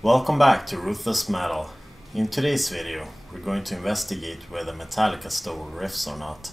Welcome back to Ruthless Metal. In today's video, we're going to investigate whether Metallica stole riffs or not.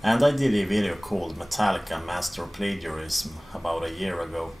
And I did a video called Metallica Master Plagiarism about a year ago.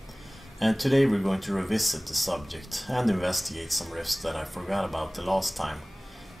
And today we're going to revisit the subject and investigate some riffs that I forgot about the last time,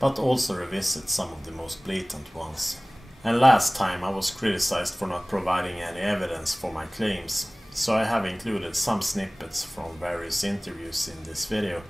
but also revisit some of the most blatant ones. And last time I was criticized for not providing any evidence for my claims, so I have included some snippets from various interviews in this video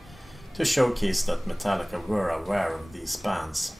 to showcase that Metallica were aware of these bands.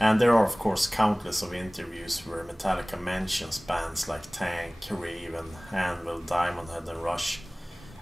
And there are of course countless of interviews where Metallica mentions bands like Tank, Raven, Anvil, Diamond Head and Rush.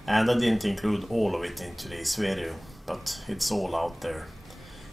And I didn't include all of it in today's video, but it's all out there.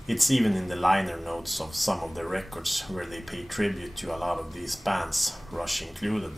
It's even in the liner notes of some of the records where they pay tribute to a lot of these bands, Rush included.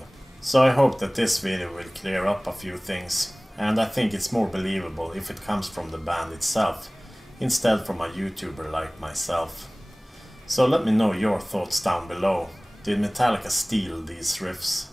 So I hope that this video will clear up a few things, and I think it's more believable if it comes from the band itself, instead from a YouTuber like myself. So let me know your thoughts down below. Did Metallica steal these riffs?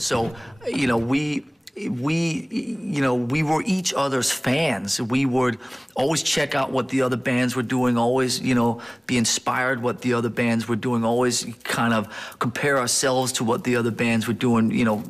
So, you know, we we you know we were each other's fans. We would always check out what the other bands were doing always you know be inspired what the other bands were doing always kind of compare ourselves to what the other bands were doing you know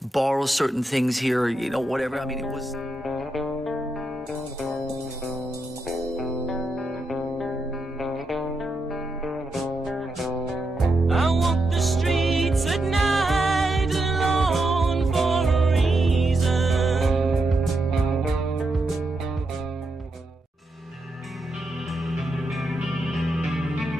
borrow certain things here you know whatever. I mean it was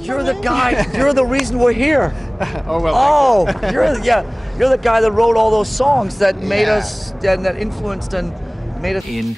you're the guy you're the reason we're here Oh well. oh you're yeah you're the guy that wrote all those songs that made Yeah. us and that influenced and made us in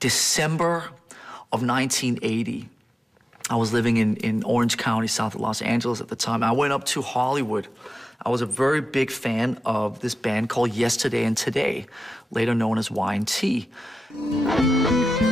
december of 1980 I was living in, in Orange County, south of Los Angeles at the time. I went up to Hollywood. I was a very big fan of this band called Yesterday and Today, later known as Y&T. One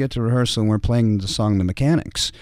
get to rehearsal and we're playing the song The Mechanix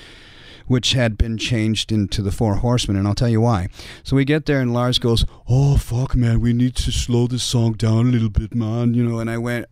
which had been changed into the Four Horsemen, and I'll tell you why. So we get there, and Lars goes, "Oh fuck, man, we need to slow this song down a little bit, man," you know. And I went,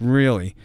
"Really?"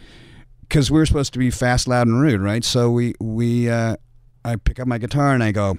Because we are supposed to be fast, loud, and rude, right? So we we uh, I pick up my guitar and I go.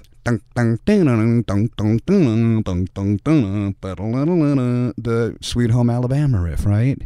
The Sweet Home Alabama riff, right?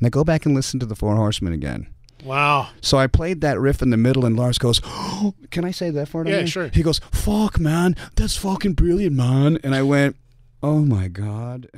Now go back and listen to the Four Horsemen again. Wow. So I played that riff in the middle, and Lars goes, oh, "Can I say that for it?" Yeah, sure. He goes, "Fuck, man, that's fucking brilliant, man." And I went, "Oh my god."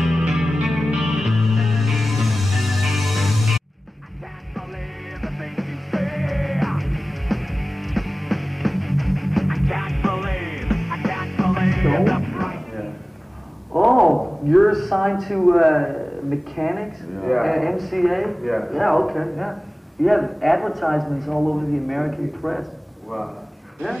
Signed to uh, Mechanics? Yeah. Uh, MCA? Yeah. Yeah, okay, yeah. You have advertisements all over the American press. Wow. Yeah.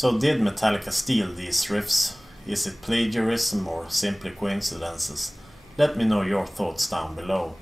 So did Metallica steal these riffs? Is it plagiarism or simply coincidences? Let me know your thoughts down below.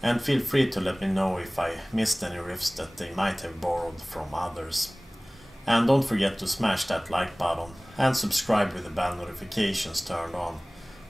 And feel free to let me know if I missed any riffs that they might have borrowed from others. And don't forget to smash that like button and subscribe with the bell notifications turned on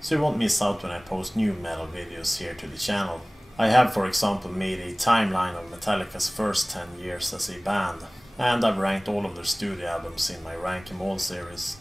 so you won't miss out when I post new metal videos here to the channel. I have for example made a timeline of Metallica's first 10 years as a band and I've ranked all of their studio albums in my Rank 'em All series.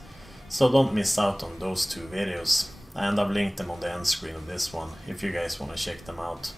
So don't miss out on those two videos and I've linked them on the end screen of this one if you guys want to check them out.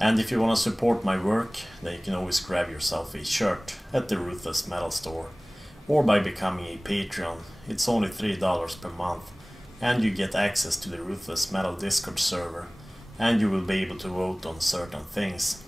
And if you want to support my work, then you can always grab yourself a shirt at the Ruthless Metal store or by becoming a Patreon. It's only $3 per month and you get access to the Ruthless Metal Discord server and you will be able to vote on certain things.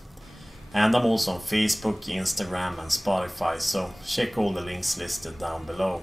And I'm also on Facebook, Instagram and Spotify so check all the links listed down below.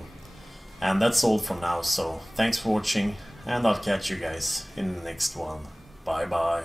And that's all for now so thanks for watching and I'll catch you guys in the next one. Bye bye.